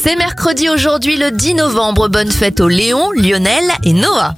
C'est mercredi aujourd'hui le 10 novembre. Bonne fête aux Léon, Lionel et Noah.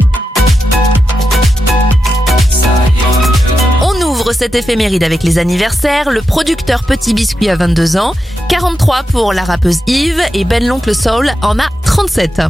On ouvre cette éphéméride avec les anniversaires. Le producteur Petit Biscuit a 22 ans, 43 pour la rappeuse Yves et Ben l'oncle Soul en a 37.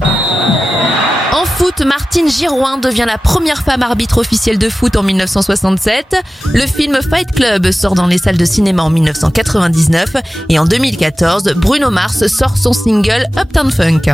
En foot, Martine Girouin devient la première femme arbitre officielle de foot en 1967. Le film Fight Club sort dans les salles de cinéma en 1999 et en 2014, Bruno Mars sort son single Uptown Funk.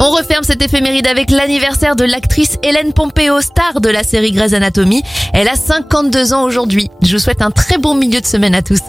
On referme cette éphéméride avec l'anniversaire de l'actrice Hélène Pompeo, star de la série Grey's Anatomy. Elle a 52 ans aujourd'hui. Je vous souhaite un très bon milieu de semaine à tous.